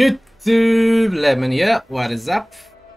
YouTube Lemon here. What is up?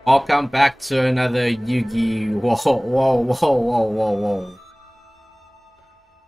Welcome back to another Yugi. Whoa, whoa, whoa, whoa, whoa, whoa.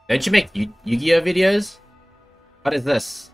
Don't you make Yu Yu-Gi-Oh videos? What is this?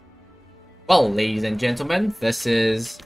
Well, ladies and gentlemen, this is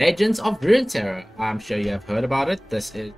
Legends of Runeterra. I'm sure you have heard about it. This is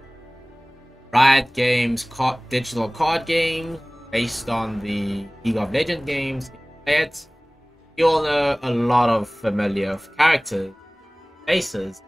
Riot Games card, digital card game based on the League of Legends games. It you all know a lot of familiar characters, faces.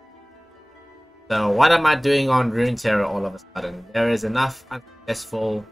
So what am I doing on Runeterra all of a sudden? There is enough unsuccessful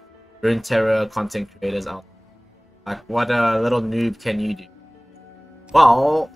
Runeterra content creators out there. Like what a little noob can you do? Well,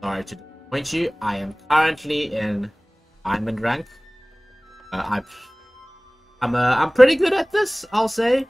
sorry to disappoint you, I am currently in diamond rank. Uh, I, I'm uh, I'm pretty good at this, I'll say.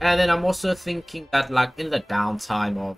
And then I'm also thinking that like in the downtime of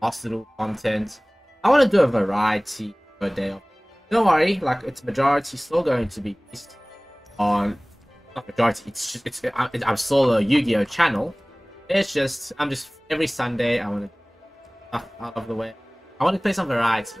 hospital content. I want to do a variety per day. Don't worry, like it's majority still going to be based on not majority. It's just it's I'm still a Yu-Gi-Oh channel. It's just I'm just every Sunday I want to stuff out of the way. I want to play some variety,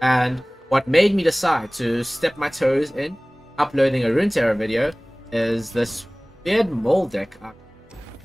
and what made me decide to step my toes in uploading a Runeterra video is this weird mold deck.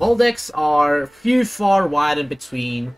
Mold decks are few far wide in between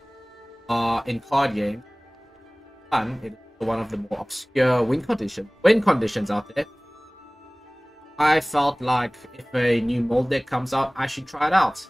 uh, in card game, and it is one of the more obscure win conditions win conditions out there. I felt like if a new mold deck comes out, I should try it out.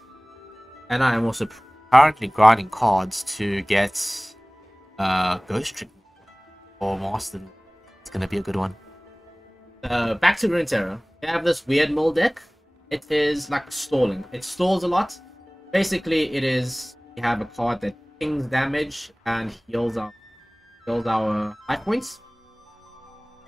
And I am also currently grinding cards to get uh, Ghost Trick or Master. It's gonna be a good one. Uh, back to Runeterra. We have this weird mold deck. It is like stalling. It stalls a lot. Basically, it is you have a card that King's damage and heals our heals our life points.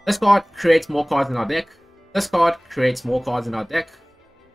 This card creates more cards in our deck. This card creates more cards in our deck.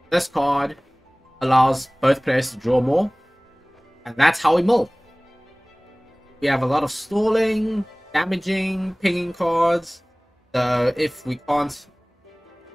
This card allows both players to draw more. And that's how we mull. We have a lot of stalling, damaging, pinging cards. So if we can't...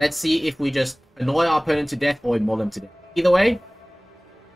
Let's see if we just annoy our opponent to death or we mull him to death. Either way,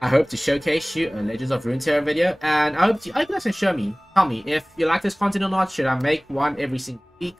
I hope to showcase you a Legends of Runeterra video, and I hope, to, I you guys can show me, tell me if you like this content or not. Should I make one every single week,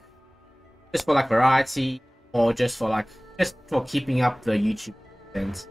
just for like variety, or just for like just for keeping up the YouTube content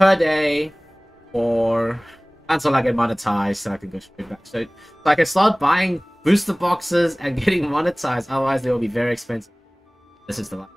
per day, or until I get monetized, so I can go straight back. So, so I can start buying booster boxes and getting monetized. Otherwise, they will be very expensive. This is the life.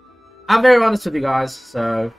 I'm very honest with you guys, so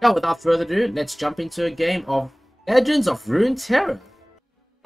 now, without further ado, let's jump into a game of Legends of Runeterra.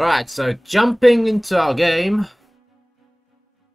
Alright, so jumping into our game.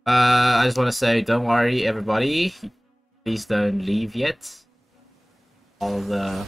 Uh, I just want to say, don't worry, everybody. Please don't leave yet. All the,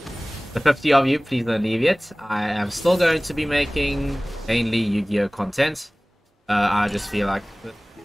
the 50 of you, please don't leave yet. I am still going to be making mainly Yu-Gi-Oh! content. Uh, I just feel like,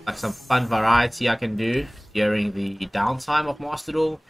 like some fun variety I can do during the downtime of Master Duel.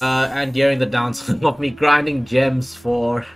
Uh, and during the downtime of me grinding gems for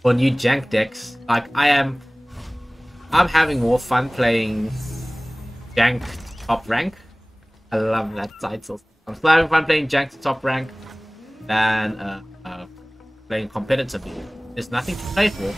for new jank decks, like I am, I'm having more fun playing jank top rank. I love that title. I'm still having fun playing jank to top rank than uh, uh, playing competitively. There's nothing to play for.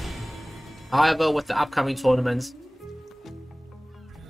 However, with the upcoming tournaments,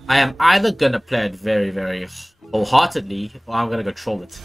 I am either gonna play it very, very wholeheartedly, or I'm gonna go troll it.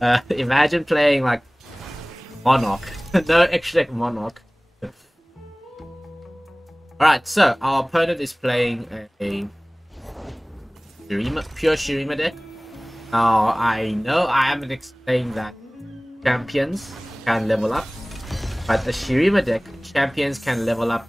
Uh, imagine playing like Monarch. no extra Monarch. Alright, so our opponent is playing a, Shurima, pure Shurima deck. Now, I know I haven't explained that champions can level up, but a Shurima deck, champions can level up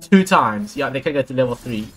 two times. Yeah, they can go to level 3.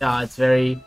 Yeah, it's very,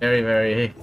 very, very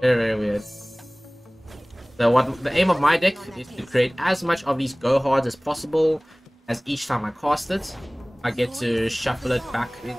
very, very weird. So what the aim of my deck is to create as much of these go hards as possible as each time I cast it. I get to shuffle it back in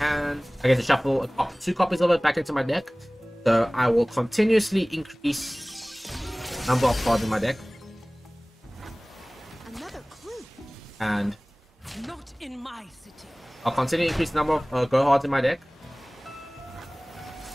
and I get to shuffle two copies of it back into my deck. So I will continuously increase number of cards in my deck. And not in my city. I'll continue to increase the number of uh, go hards in my deck.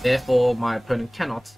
Therefore, my opponent cannot.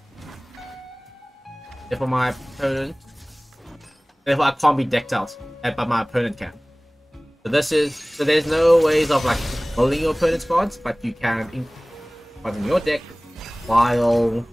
Therefore, my opponent... Therefore, I can't be decked out, eh, but my opponent can. So this is... So there's no ways of, like, rolling your opponent's cards, but you can in cards in your deck while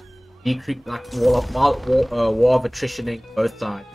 decrease like wall of wall, wall, uh, wall of attritioning both sides.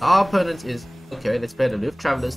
Our opponent is okay. Let's play the Louvre Travelers.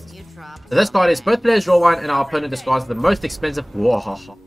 So this card is both players draw one, and our opponent discards the most expensive. Wahaha.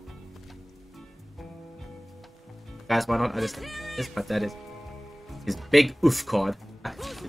Guys might not understand this, but that is his big oof card.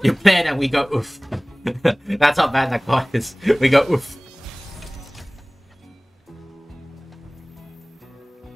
you play it and we go oof. That's how bad that card is. We go oof.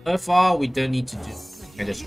So far, we don't need to do. We can just,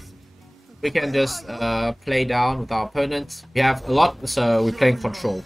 we can just uh, play down with our opponent. We have a lot, so we're playing control.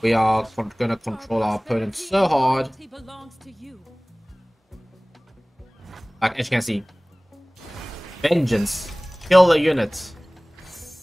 We are con gonna control our opponent so hard. Like as you can see, Vengeance. Kill the units.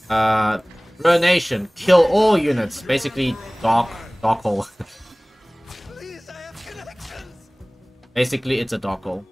Uh, Ruination. Kill all units. Basically, dark, dark hole. Basically, it's a dark hole.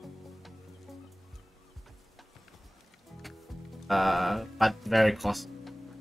Uh, but very cost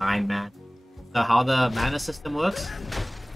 nine man. So how the mana system works?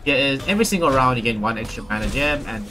Every single round you get one extra mana gem, and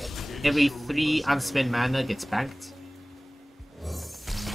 every three unspent mana gets banked.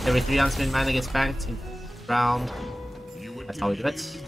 Every three unspent mana gets banked in round. That's how we do it.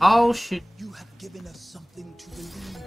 Oh shit. You have given us something to believe in.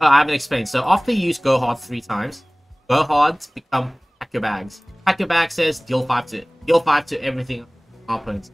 Uh, I haven't explained. So after you use go hard three times, go hard become pack your bags. Pack your bag says deal five to deal five to everything our opponents.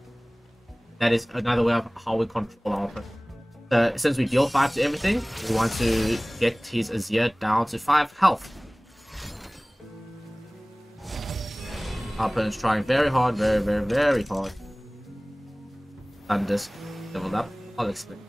That is another way of how we control our opponent. So since we deal five to everything, we want to get his Azir down to five health. Our opponent's trying very hard, very, very, very hard. Sun Disc leveled up. I'll explain.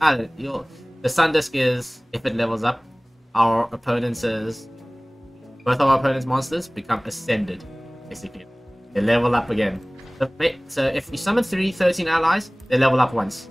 Ah, you the Sun Disc is, if it levels up, our opponent's both of our opponent's monsters become ascended, basically. They level up again. So if you summon 3 13 allies, they level up once.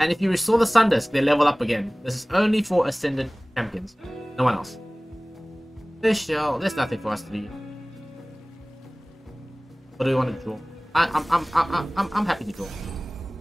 And if you restore the Sun Disc, they level up again. This is only for ascended champions. No one else. This shell, there's nothing for us to do. What do we want to draw? I, I'm, I'm, I'm, I'm, I'm happy to draw.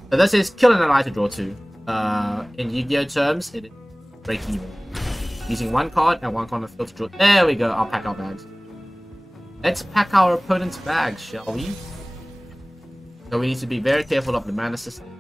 This is kill an ally to draw two. Uh, in Yu-Gi-Oh terms, it is break even. Using one card and one card of to draw. There we go. I'll pack our bags. Let's pack our opponent's bags, shall we? So we need to be very careful of the mana system.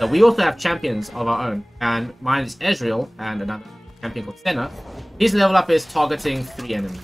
So we also have champions of our own, and mine is Ezreal and another champion called Senna. His level up is targeting three enemies.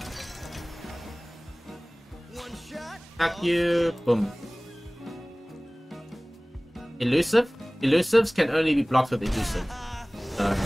Attack you, boom. Elusive? Elusives can only be blocked with elusive. So,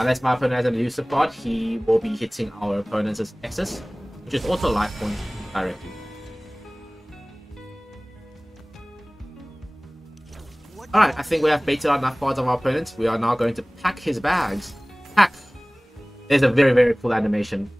unless my opponent has an elusive card, he will be hitting our opponent's excess, which is also life point directly. Alright, I think we have baited out enough cards of our opponent. We are now going to pack his bags. Pack! There's a very, very cool animation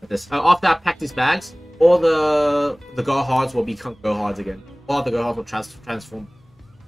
of this. Uh, after I pack his bags, all the the go hards will become go hards again. All the go hards will trans transform.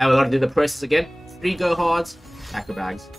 And we're gonna do the process again. Three go hards, pack the bags.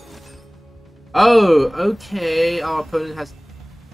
Oh, okay. Our opponent has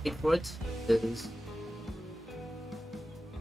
eight for it. Is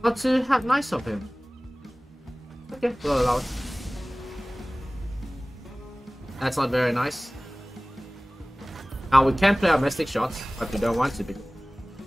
not too nice of him. Okay, we'll allow it. That's not very nice. Now we can play our Mystic Shots, but we don't want to be.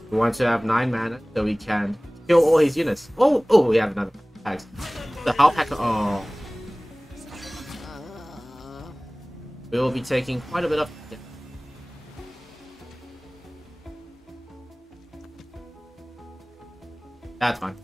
We want to have 9 mana so we can kill all his units. Oh, oh, we have another pack. The Howl Packer, oh. We will be taking quite a bit of That's fine.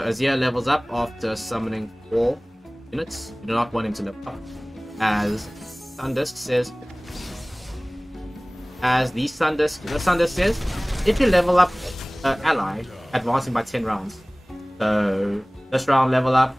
So Azir levels up after summoning 4 units. You do not want him to level up. As Sun Disc says, as the Sun Disc, the Sun Disc says, if you level up uh, ally, advancing by 10 rounds. So this round level up,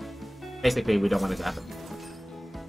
basically we don't want it to happen.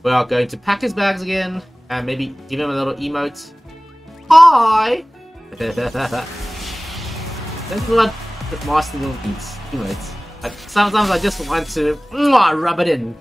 We are going to pack his bags again, and maybe give him a little emote. Hi! Of master little beats, emotes. Sometimes I just want to mwah, rub it in.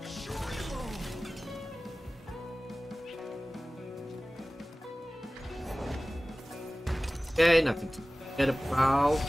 Okay, nothing. to get about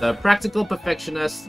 the practical perfectionist.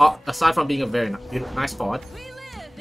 Oh, aside from being a very nice card,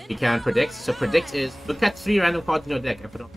we can predict. So predict is look at three random cards in your deck and.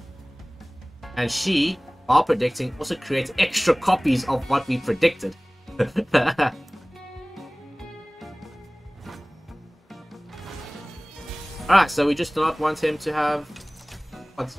And she, while predicting, also creates extra copies of what we predicted. Alright, so we just do not want him to have... What?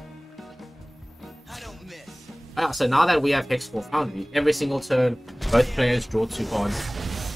Ah, so now that we have Hexcore Foundry, every single turn, both players draw two cards.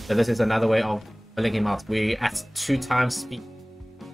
So this is another way of milling him out. We at two times speed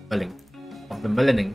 milling of the millening.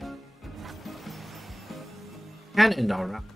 Can end our round.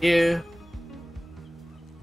You.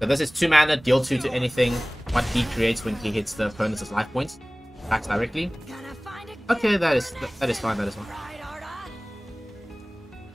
So this is two mana, deal two to anything. What he creates when he hits the opponent's life points attacks directly. Okay, that is that is fine. That is fine.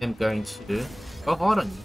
I'm going to go hard on you.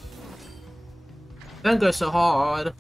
Don't go so hard.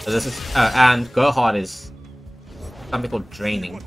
So this is uh, and go hard is something called draining.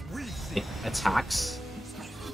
It attacks,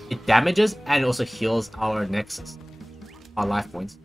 it damages, and it also heals our nexus, our life points.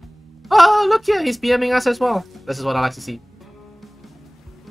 Oh, look here, he's BMing us as well. This is what I like to see.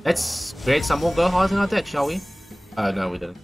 Let's create some more go hards in our deck, shall we? Uh, no, we didn't.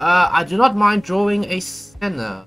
Uh, I do not mind drawing a center.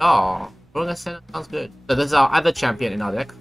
Oh, drawing a center sounds good. So this is our other champion in our deck,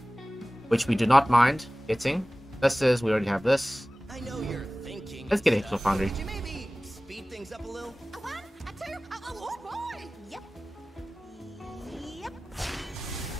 which we do not mind getting. This is, we already have this. I know you're thinking. Let's get a Hexcore Foundry.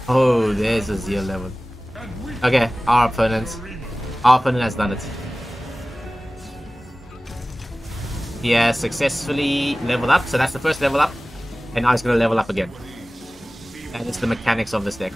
Oh, there's a zero level. Okay, our opponent. Our opponent has done it. Has successfully leveled up, so that's the first level up. And now he's going to level up again. And it's the mechanics of this deck.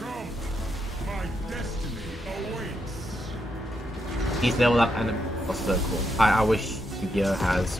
He's leveled up and that's so cool. I, I wish Yu-Gi-Oh has...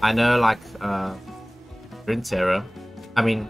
I know like uh, Runeterra, I mean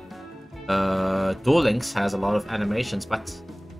uh, Duel Links has a lot of animations, but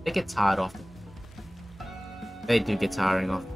they get tired often. They do get tiring often.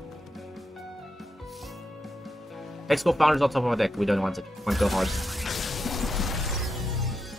Hexcore Foundry's on top of our deck. We don't want it. Want to go hard.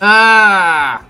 Ah!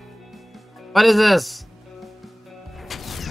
What is this?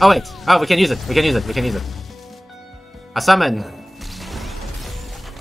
Oh wait. Oh, we can use it. We can use it. We can use it. A summon.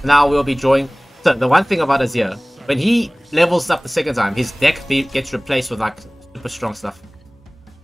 Now we'll be drawing. So the one thing about Azir, when he levels up the second time, his deck gets replaced with like super strong stuff.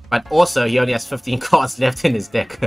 But also, he only has 15 cards left in his deck.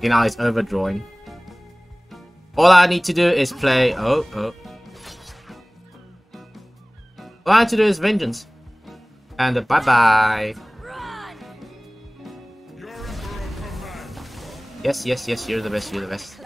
you know, he's overdrawing. All I need to do is play... Oh, oh. All I have to do is Vengeance. And bye-bye. Yes, yes, yes, you're the best, you're the best.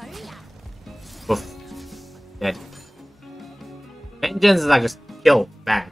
Oof. Dead. Vengeance is like just kill. Bang.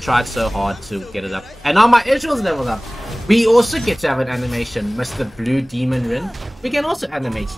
Tried so hard to get it up. And now my Ezreal's leveled up. We also get to have an animation, Mr. Blue Demon Rin. We can also animate.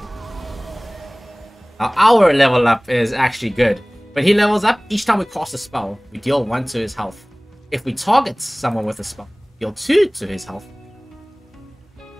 Now, our level up is actually good. But he levels up, each time we cast a spell, we deal 1 to his health. If we target someone with a spell, deal 2 to his health.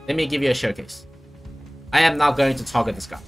Let me give you a showcase. I am now going to target this guy.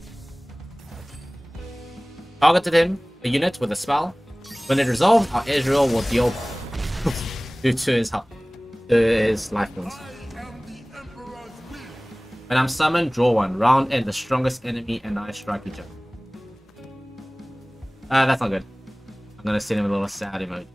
Targeted him, a unit with a spell. When it resolves, our Ezreal will deal 2 to his health. To his life points. When I'm summoned, draw one. Round end, the strongest enemy and I strike each other. Uh, that's not good. I'm gonna send him a little sad emoji.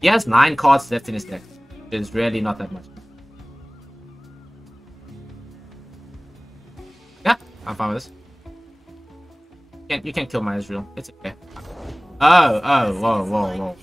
He has 9 cards left in his deck. It's really not that much. Yeah, I'm fine with this. You can't, you can't kill my Ezreal. It's okay. Oh, oh, whoa, whoa, whoa.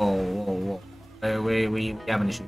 Oh, whoa, whoa. Uh, we, we, we have an issue.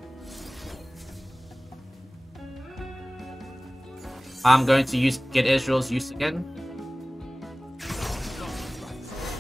I'm going to use get Ezreal's use again.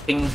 Ping.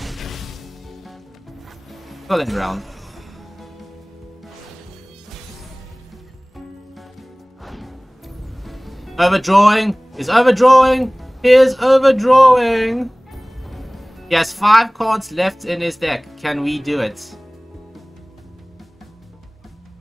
Golden round. Overdrawing is overdrawing. Is overdrawing. He has five cards left in his deck. Can we do it?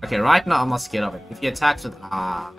Okay, right now I'm not scared of it. If he attacks with ah.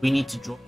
We need to draw.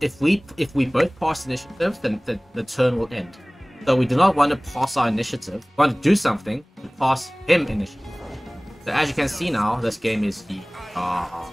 If we if we both pass initiative, then the, the turn will end. So we do not want to pass our initiative. We want to do something to pass him initiative. So as you can see now, this game is the uh,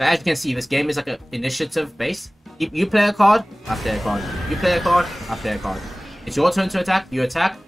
as you can see, this game is like an initiative base. You play a card, I play a card. You play a card, I play a card. It's your turn to attack, you attack.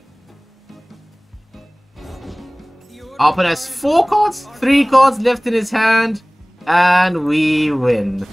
Opponent has four cards, three cards left in his hand, and we win.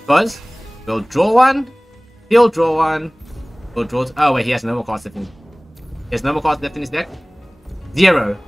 Because we'll draw one, he'll draw one, we'll draw. Oh wait, he has no more cards left in. He has no more cards left in his deck. Zero.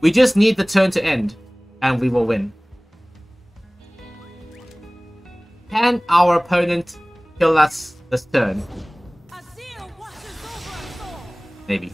We just need the turn to end, and we will win. Can our opponent kill us this turn? Maybe.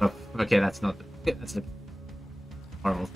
Oh, okay, that's not. That's horrible.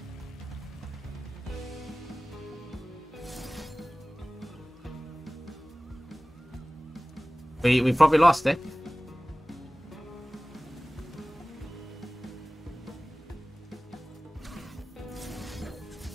We we probably lost it.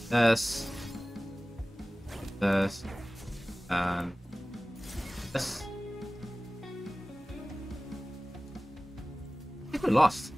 This. This. And this. I think we lost.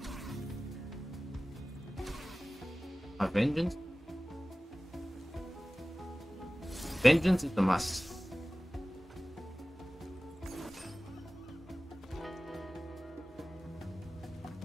A vengeance? Vengeance is the must.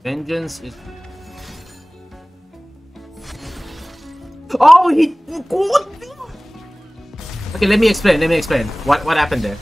Vengeance is... Oh, he... Okay, let me explain, let me explain. What, what happened there?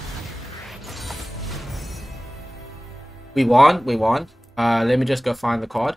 We won, we won. Uh, let me just go find the card.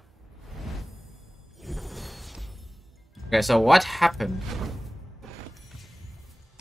Okay, so what happened?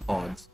Odds.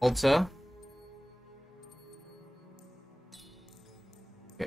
Alter.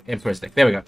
Emperor's deck. There we go.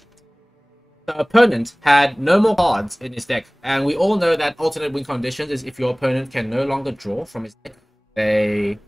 The opponent had no more cards in his deck, and we all know that alternate win conditions is if your opponent can no longer draw from his deck, they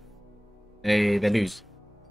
they they lose.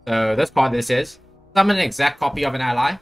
So this card this is summon an exact copy of an ally.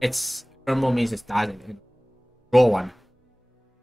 It's criminal means it's died. Draw one.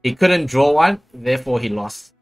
He couldn't draw one, therefore he lost.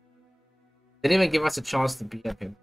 Didn't even give us a chance to beat up him.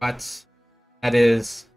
But that is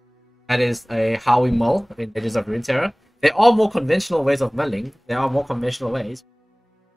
that is a Howie mull in Legends of Runeterra. There are more conventional ways of mulling. There are more conventional ways.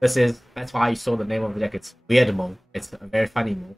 This is that's why you saw the name of the deck. It's weird mull. It's a very funny mull.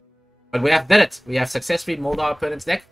But we have done it. We have successfully mulled our opponent's deck.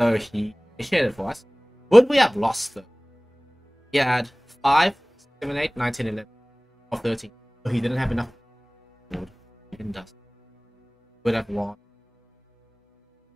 So he initiated it for us. Would we have lost though? He had 5, 7, 8, 9, 10, 11, or 13. So he didn't have enough. He didn't dust. Would have won.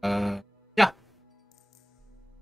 Uh.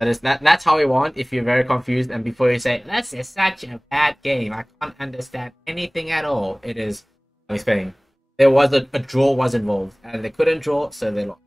That is that. That's how we want If you're very confused and before you say that's is such a bad game, I can't understand anything at all. It is. I'm explaining. There was a, a draw was involved, and they couldn't draw, so they lost.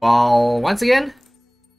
Well, once again,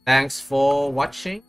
thanks for watching.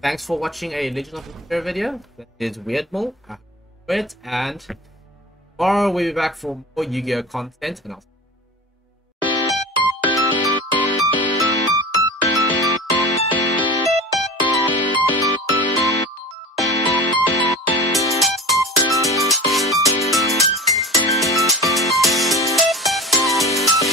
Thanks for watching a Legend of Runeterra video. That is Weird Mull. I it, and tomorrow we'll be back for more Yu-Gi-Oh content, and I'll